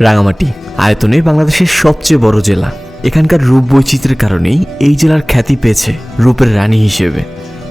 রাঙামাটি। আয়তনে বাংলাদেশের সবচেয়ে বড় জেলা। এখানকার রূপ বৈচিত্র্যের কারণেই এই জেলার খ্যাতি পেয়েছে রূপের রানী হিসেবে।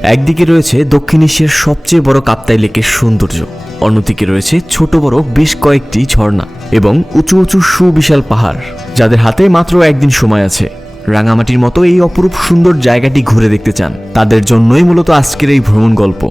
একদিকে রয়েছে দক্ষিণ এশিয়ার সবচেয়ে বড় কাপ্তাই লেকের সৌন্দর্য। অন্যদিকে রয়েছে ছোট বড় বেশ কয়েকটি ঝর্ণা এবং উঁচু উঁচু সুবিশাল পাহাড়, যাদের হাতে মাত্র একদিন সময় আছে। রাঙামাটির মতো এই অপরূপ সুন্দর জায়গাটি ঘুরে দেখতে চান। তাদের জন্যই মূলত আজকের এই ভ্রমণ গল্প।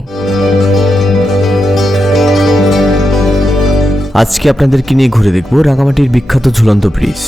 আজকে আপনাদেরকে নিয়ে ঘুরে দেখব রাঙামাটির বিখ্যাত ঝুলন্ত ব্রিজ,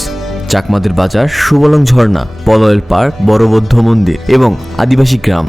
চাকমাদের বাজার, সুবলং ঝর্ণা, পলয়েল পার্ক, বড়বদ্ধ মন্দির এবং আদিবাসী গ্রাম।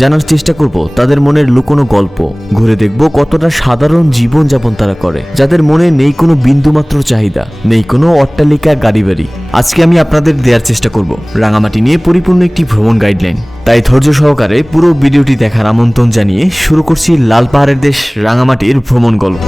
জানার চেষ্টা করব তাদের মনের লুকোনো গল্প। ঘুরে দেখব কতটা সাধারণ জীবন যাপন তারা করে, যাদের মনে নেই কোনো বিন্দুমাত্র চাহিদা, নেই কোনো অট্টালিকা গাড়ি বাড়ি। আজকে আমি আপনাদের দেওয়ার চেষ্টা করব, রাঙামাটি নিয়ে পরিপূর্ণ একটি ভ্রমণ গাইডলাইন তাই ধৈর্য সহকারে পুরো ভিডিওটি দেখার আমন্ত্রণ জানিয়ে শুরু করছি লাল পাহাড়ের দেশ, রাঙামাটির ভ্রমণ গল্প।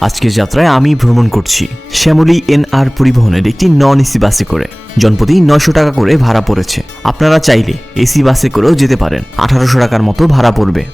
আজকের যাত্রায় আমি ভ্রমণ করছি। শ্যামলী এনআর পরিবহনের একটি নন এসি বাসে করে। জনপ্রতি নয়শো টাকা করে ভাড়া পড়েছে। আপনারা চাইলে এসি বাসে করেও যেতে পারেন। আঠারোশো টাকার মতো ভাড়া পড়বে।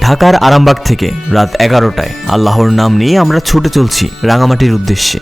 ঢাকার আরামবাগ থেকে রাত এগারোটায় আল্লাহর নাম নিয়ে আমরা ছুটে চলছি রাঙামাটির উদ্দেশ্যে।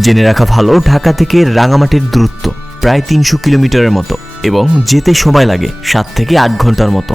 জেনে রাখা ভালো, ঢাকা থেকে রাঙামাটির দূরত্ব, প্রায় তিনশো কিলোমিটারের মতো এবং যেতে সময় লাগে সাত থেকে আট ঘণ্টার মতো।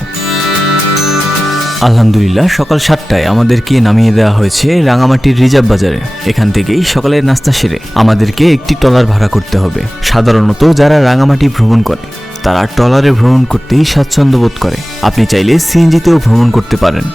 আলহামদুলিল্লাহ, সকাল সাতটায় আমাদেরকে নামিয়ে দেওয়া হয়েছে রাঙামাটির রিজার্ভ বাজারে। এখান থেকেই সকালের নাস্তা সেরে আমাদেরকে একটি ট্রলার ভাড়া করতে হবে। সাধারণত যারা রাঙামাটি ভ্রমণ করে, তারা ট্রলারে ভ্রমণ করতেই স্বাচ্ছন্দ্য বোধ করে। আপনি চাইলে সিএনজিতেও ভ্রমণ করতে পারেন।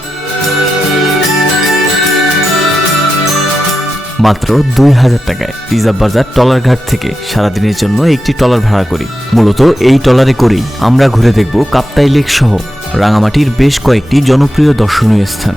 মাত্র দুই হাজার টাকায় রিজার্ভ বাজার টলার ঘাট থেকে সারাদিনের জন্য একটি টলার ভাড়া করি। মূলত এই টলারে করেই আমরা ঘুরে দেখব কাপ্তাই লেক সহ রাঙামাটির বেশ কয়েকটি জনপ্রিয় দর্শনীয় স্থান।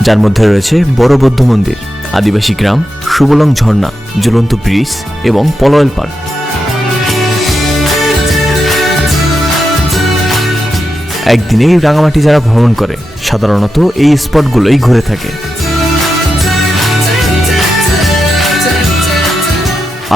যার মধ্যে রয়েছে বড় বৌদ্ধ মন্দির, আদিবাসী গ্রাম, সুবলং ঝর্ণা, জ্বলন্ত ব্রিজ এবং পলয়েল পার্ক। একদিনেই রাঙামাটি যারা ভ্রমণ করে, সাধারণত এই স্পটগুলোই ঘুরে থাকে।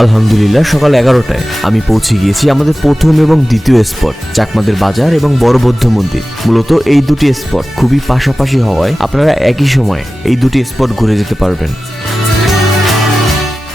আলহামদুলিল্লাহ, সকাল এগারোটায় আমি পৌঁছে গিয়েছি আমাদের প্রথম এবং দ্বিতীয় স্পট চাকমাদের বাজার এবং বড় বৌদ্ধ মন্দির। মূলত এই দুটি স্পট খুবই পাশাপাশি হওয়ায় আপনারা একই সময়ে এই দুটি স্পট ঘুরে যেতে পারবেন।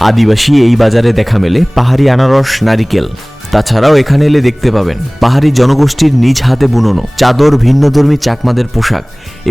আদিবাসী এই বাজারে দেখা মেলে পাহাড়ি আনারস, নারিকেল। তাছাড়াও এখানে এলে দেখতে পাবেন পাহাড়ি জনগোষ্ঠীর নিজ হাতে বুননো চাদর, ভিন্নধর্মী চাকমাদের পোশাক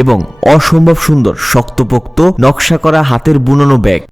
এবং অসম্ভব সুন্দর শক্তপোক্ত নকশা করা হাতের বুননো ব্যাগ।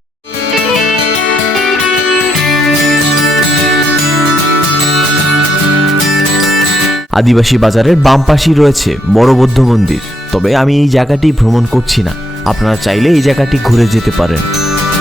আদিবাসী বাজারের বাম পাশেই রয়েছে বড় বৌদ্ধ মন্দির। তবে আমি এই জায়গাটি ভ্রমণ করছি না। আপনারা চাইলে এই জায়গাটি ঘুরে যেতে পারেন।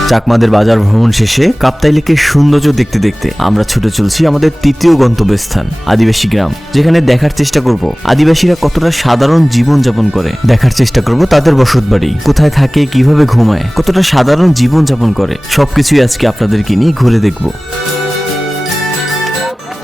চাকমাদের বাজার ভ্রমণ শেষে কাপ্তাই লেকের সৌন্দর্য দেখতে দেখতে আমরা ছুটে চলছি আমাদের তৃতীয় গন্তব্যস্থান, আদিবাসী গ্রাম। যেখানে দেখার চেষ্টা করব আদিবাসীরা কতটা সাধারণ জীবন যাপন করে। দেখার চেষ্টা করব তাদের বসত বাড়ি, কোথায় থাকে, কীভাবে ঘুমায়, কতটা সাধারণ জীবন যাপন করে। সবকিছুই আজকে আপনাদেরকে নিয়ে ঘুরে দেখব।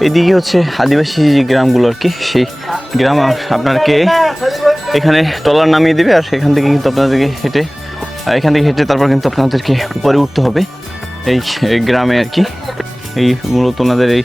এদিকে হচ্ছে আদিবাসী যে গ্রামগুলো আর কি, সেই গ্রাম আপনাকে এখানে টলার নামিয়ে দেবে আর সেখান থেকে কিন্তু আপনাদেরকে হেঁটে এখান থেকে হেঁটে তারপর কিন্তু আপনাদেরকে উপরে উঠতে হবে। এই গ্রামে আর কি, এই মূলত ওনাদের এই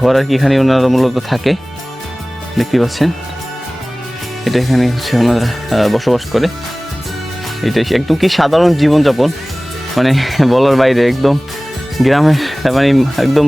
ঘর আর কি এখানে ওনারা মূলত থাকে, দেখতে পাচ্ছেন। এটা এখানে হচ্ছে ওনারা বসবাস করে। এটাই একদম কি সাধারণ জীবনযাপন মানে বলার বাইরে একদম গ্রামের মানে একদম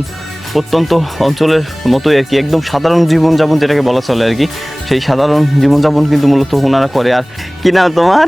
প্রত্যন্ত অঞ্চলের মতোই আর কি। একদম সাধারণ জীবনযাপন যেটাকে বলা চলে আর কি। সেই সাধারণ জীবনযাপন কিন্তু মূলত ওনারা করে। আর কি নাম তোমার।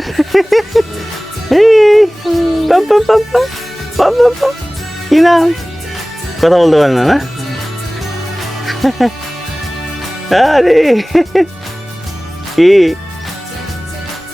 কি নাম? কথা বলতে পারে না না? আরে, কি?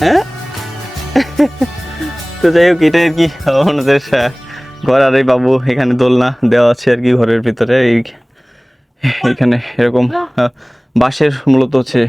হ্যাঁ? তো যাই হোক, এটাই আর কি আমাদের ঘর আর এই বাবু এখানে দোলনা দেওয়া আছে আর কি ঘরের ভিতরে। এই এখানে এরকম বাঁশের মূলত হচ্ছে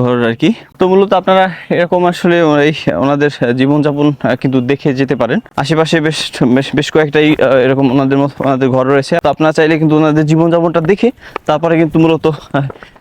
ঘর আর কি। তো মূলত আপনারা এরকম আসলে এই ওনাদের জীবনযাপন কিন্তু দেখে যেতে পারেন। আশেপাশে বেশ বেশ বেশ কয়েকটাই এরকম ওনাদের মতো ওনাদের ঘর রয়েছে। তো আপনারা চাইলে কিন্তু ওনাদের জীবনযাপনটা দেখে তারপরে কিন্তু মূলত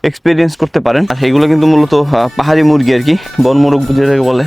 এক্সপিরিয়েন্স করতে পারেন। আর এগুলো কিন্তু মূলত পাহাড়ি মুরগি আর কি বন মুরগ যেটাকে বলে।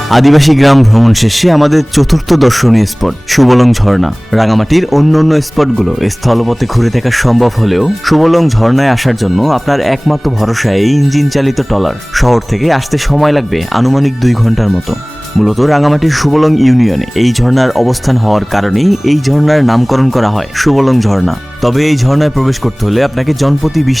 আদিবাসী গ্রাম ভ্রমণ শেষে আমাদের চতুর্থ দর্শনীয় স্পট, সুবলং ঝর্ণা। রাঙামাটির অন্য অন্য স্পটগুলো স্থলপথে ঘুরে দেখা সম্ভব হলেও সুবলং ঝর্ণায় আসার জন্য আপনার একমাত্র ভরসা এই ইঞ্জিন চালিত টলার শহর থেকে আসতে সময় লাগবে আনুমানিক দুই ঘণ্টার মতো। মূলত রাঙামাটির সুবলং ইউনিয়নে এই ঝর্ণার অবস্থান হওয়ার কারণেই এই ঝর্ণার নামকরণ করা হয় সুবলং ঝর্ণা। তবে এই ঝর্ণায় প্রবেশ করতে হলে আপনাকে জনপ্রতি বিশ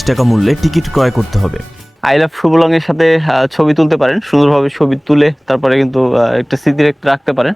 টাকা মূল্যে টিকিট ক্রয় করতে হবে। আই লাভ সুবলং এর সাথে ছবি তুলতে পারেন, সুন্দরভাবে ছবি তুলে তারপরে কিন্তু একটা স্মৃতি রেখে রাখতে পারেন।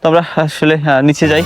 তো আমরা আসলে নিচে যাই।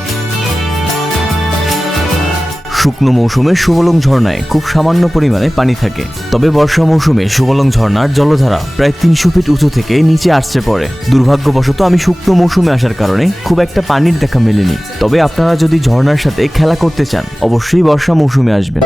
শুকনো মৌসুমে সুবলং ঝর্ণায় খুব সামান্য পরিমাণে পানি থাকে। তবে বর্ষা মৌসুমে সুবলং ঝর্ণার জলধারা প্রায় তিনশো ফিট উঁচু থেকে নিচে আসছে পড়ে দুর্ভাগ্যবশত আমি শুকনো মৌসুমে আসার কারণে খুব একটা পানির দেখা মেলেনি। তবে আপনারা যদি ঝর্ণার সাথে খেলা করতে চান, অবশ্যই বর্ষা মৌসুমে আসবেন।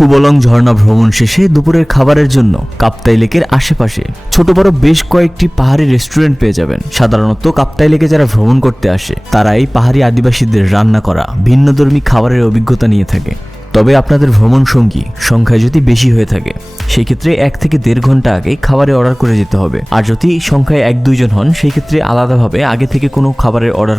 সুবলং ঝর্ণা ভ্রমণ শেষে দুপুরের খাবারের জন্য কাপ্তাই লেকের আশেপাশে ছোট বড় বেশ কয়েকটি পাহাড়ি রেস্টুরেন্ট পেয়ে যাবেন। সাধারণত কাপ্তাই লেকে যারা ভ্রমণ করতে আসে তারা এই পাহাড়ি আদিবাসীদের রান্না করা, ভিন্নধর্মী খাবারের অভিজ্ঞতা নিয়ে থাকে। তবে আপনাদের ভ্রমণ সঙ্গী সংখ্যায় যদি বেশি হয়ে থাকে সেই ক্ষেত্রে এক থেকে দেড় ঘণ্টা আগে খাবারের অর্ডার করে যেতে হবে। আর যদি সংখ্যায় এক দুইজন হন সেই ক্ষেত্রে আলাদাভাবে আগে থেকে কোনো খাবারের অর্ডার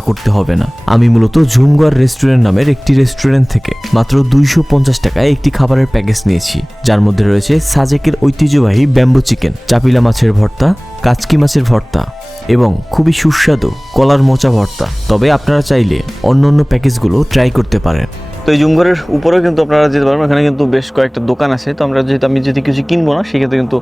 করতে হবে না। আমি মূলত ঝুমগড় রেস্টুরেন্ট নামের একটি রেস্টুরেন্ট থেকে মাত্র দুইশো পঞ্চাশ টাকায় একটি খাবারের প্যাকেজ নিয়েছি। যার মধ্যে রয়েছে সাজেকের ঐতিহ্যবাহী ব্যাম্বু চিকেন চাপিলা মাছের ভর্তা, কাচকি মাছের ভর্তা এবং খুবই সুস্বাদু কলার মোচা ভর্তা। তবে আপনারা চাইলে অন্য অন্য প্যাকেজগুলো ট্রাই করতে পারেন। তো এই জুমঘরের উপরেও কিন্তু আপনারা যেতে পারবেন। এখানে কিন্তু বেশ কয়েকটা দোকান আছে। তো আমরা যেহেতু আমি যদি কিছু কিনবো না, সেক্ষেত্রে কিন্তু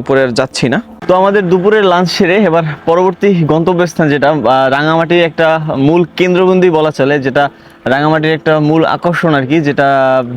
উপরে আর যাচ্ছি না। তো আমাদের দুপুরের লাঞ্চ সেরে এবার পরবর্তী গন্তব্যস্থান যেটা রাঙামাটির একটা মূল কেন্দ্রবিন্দুই বলা চলে, যেটা রাঙামাটির একটা মূল আকর্ষণ আর কি, যেটা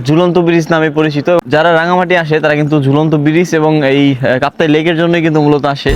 ঝুলন্ত ব্রিজ নামে পরিচিত। যারা রাঙামাটি আসে, তারা কিন্তু ঝুলন্ত ব্রিজ এবং এই কাপ্তাই লেকের জন্যই কিন্তু মূলত আসে।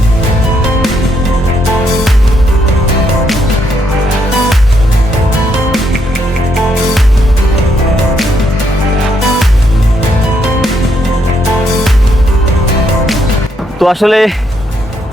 তো আসলে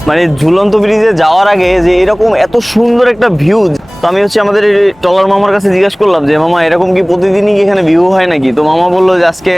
মানে ঝুলন্ত ব্রিজে যাওয়ার আগে যে এরকম এত সুন্দর একটা ভিউ তো আমি হচ্ছে আমাদের টলার মামার কাছে জিজ্ঞেস করলাম যে, মামা, এরকম কি প্রতিদিনই কি এখানে ভিউ হয় নাকি? তো মামা বলল যে, আজকে,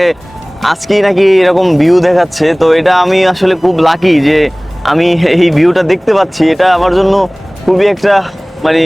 আজকেই নাকি এরকম ভিউ দেখাচ্ছে। তো এটা আমি আসলে খুব লাকি যে আমি এই ভিউটা দেখতে পাচ্ছি। এটা আমার জন্য খুবই একটা মানে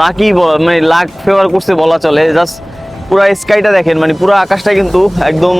লাকি মানে লাক ফেভার করছে বলা চলে। জাস্ট পুরো স্কাইটা দেখেন মানে পুরো আকাশটা কিন্তু একদম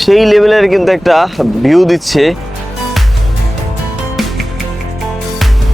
সেই লেভেলের কিন্তু একটা ভিউ দিচ্ছে।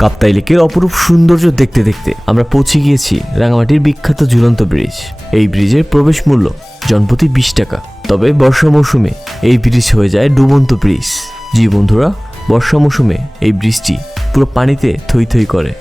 কাপ্তাই লেকের অপরূপ সৌন্দর্য দেখতে দেখতে আমরা পৌঁছে গিয়েছি রাঙামাটির বিখ্যাত ঝুলন্ত ব্রিজ। এই ব্রিজের প্রবেশ মূল্য জনপ্রতি বিশ টাকা। তবে বর্ষা মৌসুমে এই ব্রিজ হয়ে যায় ডুবন্ত ব্রিজ। জি বন্ধুরা, বর্ষা মৌসুমে এই ব্রিজটি পুরো পানিতে থই থই করে।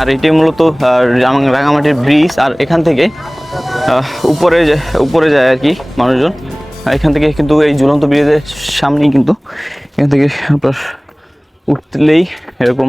আর এটি মূলত রাঙামাটির ব্রিজ আর এখান থেকে উপরে উপরে যায় আর কি মানুষজন। এখান থেকে কিন্তু এই ঝুলন্ত ব্রিজের সামনেই কিন্তু এখান থেকে আপনার উঠলেই এরকম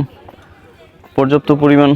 পর্যাপ্ত পরিমাণ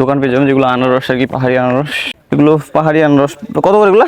দোকান পেয়ে যাবেন যেগুলো আনারস আর কি পাহাড়ি আনারস। এগুলো পাহাড়ি আনারস কত করে এগুলো?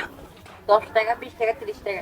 দশ টাকা বিশ টাকা তিরিশ টাকা।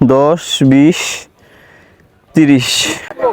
দশ বিশ তিরিশ।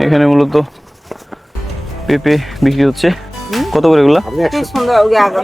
এখানে মূলত পেঁপে বিক্রি হচ্ছে। কত করে এগুলা?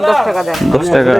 দশ টাকা দশ টাকা।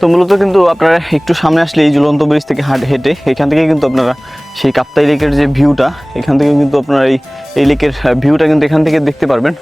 তো মূলত কিন্তু আপনারা একটু সামনে আসলে এই ঝুলন্ত ব্রিজ থেকে হাট হেঁটে এখান থেকে কিন্তু আপনারা সেই কাপ্তাই লেকের যে ভিউটা, এখান থেকে কিন্তু আপনারা এই এই লেকের ভিউটা কিন্তু এখান থেকে দেখতে পারবেন।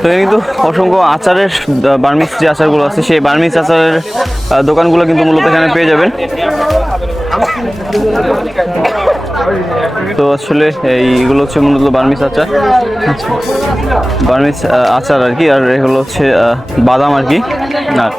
তো এখানে কিন্তু অসংখ্য আচারের বার্মিক্স যে আচারগুলো আছে, সেই বার্মিস আচারের দোকানগুলো কিন্তু মূলত এখানে পেয়ে যাবেন। তো আসলে এইগুলো হচ্ছে মূলত বার্মিস আচার। বার্মিস আচার আর কি, আর এগুলো হচ্ছে বাদাম আর কি, আর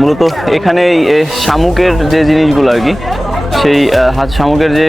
মূলত এখানে শামুকের যে জিনিসগুলো আর কি, সেই হাত শামুকের যে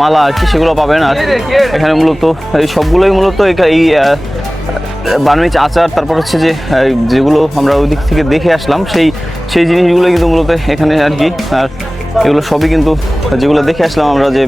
মালা আর কি, সেগুলো পাবেন। আর এখানে মূলত, এই সবগুলোই মূলত এই বার্মিজ আচার, তারপর হচ্ছে যে যেগুলো আমরা ওই দিক থেকে দেখে আসলাম, সেই সেই জিনিসগুলো কিন্তু মূলত এখানে আর কি। আর এগুলো সবই কিন্তু যেগুলো দেখে আসলাম আমরা যে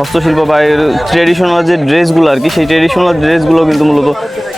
হস্তশিল্প বা এর ট্রেডিশনাল যে ড্রেসগুলো আর কি, সেই ট্রেডিশনাল ড্রেসগুলো কিন্তু মূলত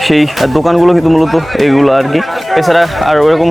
সেই দোকানগুলো কিন্তু মূলত এইগুলো আর কি। এছাড়া আর ওরকম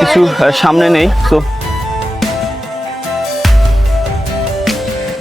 কিছু সামনে নেই। তো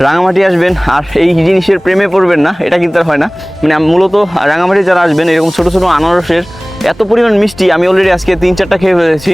রাঙামাটি আসবেন, আর এই জিনিসের প্রেমে পড়বেন না, এটা কিন্তু আর হয় না। মানে মূলত রাঙামাটি যারা আসবেন, এরকম ছোটো ছোটো আনারসের এত পরিমাণ মিষ্টি, আমি অলরেডি আজকে তিন চারটা খেয়ে ফেলেছি।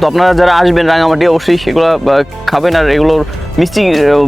তো আপনারা যারা আসবেন রাঙামাটি, অবশ্যই সেগুলো খাবেন, আর এগুলোর মিষ্টি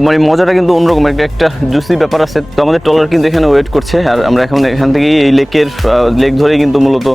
মানে মজাটা কিন্তু অন্যরকম, একটা একটা জুসি ব্যাপার আছে। তো আমাদের টলার কিন্তু এখানে ওয়েট করছে, আর আমরা এখন এখান থেকেই এই লেকের লেক ধরেই কিন্তু মূলত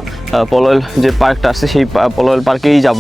পলয়েল যে পার্কটা আছে, সেই পলয়েল পার্কেই যাব।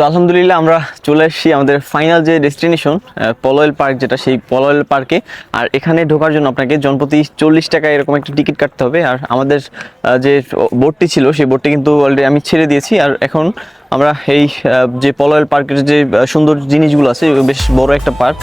তো আলহামদুলিল্লাহ আমরা চলে এসেছি আমাদের ফাইনাল যে ডেস্টিনেশন পলয়েল পার্ক যেটা সেই পলয়েল পার্কে। আর এখানে ঢোকার জন্য আপনাকে জনপ্রতি চল্লিশ টাকা এরকম একটা টিকিট কাটতে হবে। আর আমাদের যে বোটটি ছিল সেই বোর্ডটি কিন্তু অলরেডি আমি ছেড়ে দিয়েছি। আর এখন আমরা এই যে পলয়েল পার্কের যে সুন্দর জিনিসগুলো আছে বেশ বড় একটা পার্ক।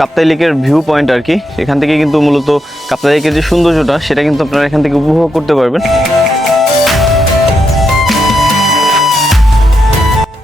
কাপ্তাই লেকের ভিউ পয়েন্ট আর কি। সেখান থেকে কিন্তু মূলত কাপ্তাই লেকের যে সৌন্দর্যটা, সেটা কিন্তু আপনারা এখান থেকে উপভোগ করতে পারবেন।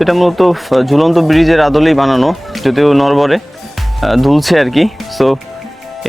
এটা মূলত ঝুলন্ত ব্রিজের আদলেই বানানো, যদিও নরবরে দুলছে আর কি। সো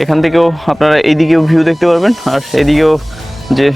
এখান থেকেও আপনারা এইদিকেও ভিউ দেখতে পারবেন, আর এদিকেও যে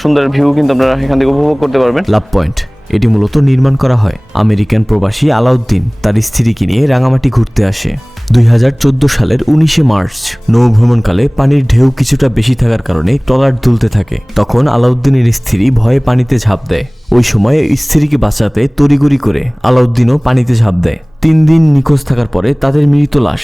সুন্দর ভিউ কিন্তু আপনারা এখান থেকে উপভোগ করতে পারবেন। লাভ পয়েন্ট, এটি মূলত নির্মাণ করা হয়। আমেরিকান প্রবাসী আলাউদ্দিন তার স্ত্রীকে নিয়ে রাঙামাটি ঘুরতে আসে। দুই হাজার চোদ্দ সালের উনিশে মার্চ। নৌভ্রমণকালে পানির ঢেউ কিছুটা বেশি থাকার কারণে ট্রলার দুলতে থাকে। তখন আলাউদ্দিনের স্ত্রী ভয়ে পানিতে ঝাঁপ দেয়। ওই সময় স্ত্রীকে বাঁচাতে তড়িগড়ি করে আলাউদ্দিনও পানিতে ঝাঁপ দেয়। তিন দিন নিখোঁজ থাকার পরে তাদের মৃত লাশ।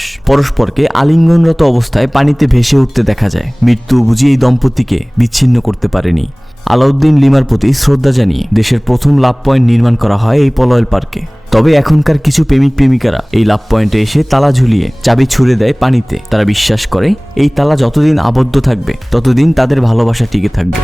পরস্পরকে আলিঙ্গনরত অবস্থায় পানিতে ভেসে উঠতে দেখা যায়। মৃত্যু বুঝি এই দম্পতিকে বিচ্ছিন্ন করতে পারেনি। আলাউদ্দিন লিমার প্রতি শ্রদ্ধা জানিয়ে দেশের প্রথম লাভ পয়েন্ট নির্মাণ করা হয় এই পলয়েল পার্কে। তবে এখনকার কিছু প্রেমিক প্রেমিকারা এই লাভ পয়েন্টে এসে তালা ঝুলিয়ে চাবি ছুড়ে দেয় পানিতে। তারা বিশ্বাস করে, এই তালা যতদিন আবদ্ধ থাকবে, ততদিন তাদের ভালোবাসা টিকে থাকবে।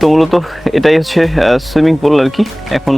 তো মূলত এটাই হচ্ছে সুইমিং পুল আর কি। এখন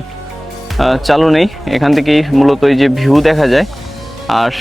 চালু নেই। এখান থেকেই মূলত এই যে ভিউ দেখা যায়। আর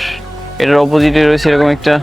এটার অপোজিটে রয়েছে এরকম একটা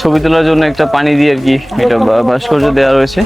ছবি তোলার জন্য একটা পানি দিয়ে আর কি এটা ভাস্কর্য দেওয়া রয়েছে।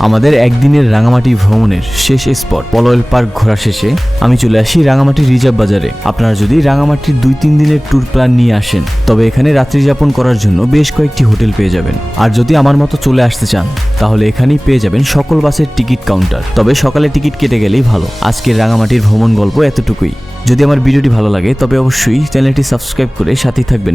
আমাদের একদিনের রাঙামাটি ভ্রমণের শেষ স্পট পলয়েল পার্ক ঘোরা শেষে আমি চলে আসি রাঙামাটি রিজার্ভ বাজারে। আপনারা যদি রাঙামাটির দুই তিন দিনের ট্যুর প্ল্যান নিয়ে আসেন, তবে এখানে রাত্রি যাপন করার জন্য বেশ কয়েকটি হোটেল পেয়ে যাবেন। আর যদি আমার মতো চলে আসতে চান, তাহলে এখানেই পেয়ে যাবেন সকল বাসের টিকিট কাউন্টার তবে সকালে টিকিট কেটে গেলেই ভালো। আজকের রাঙামাটির ভ্রমণ গল্প এতটুকুই। যদি আমার ভিডিওটি ভালো লাগে, তবে অবশ্যই চ্যানেলটি সাবস্ক্রাইব করে সাথেই থাকবেন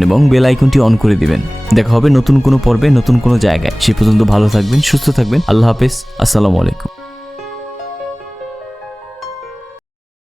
এবং বেল আইকনটি অন করে দিবেন। দেখা হবে নতুন কোনো পর্বে, নতুন কোনো জায়গায়। সে পর্যন্ত ভালো থাকবেন, সুস্থ থাকবেন। আল্লাহ হাফেজ। আসসালামু আলাইকুম।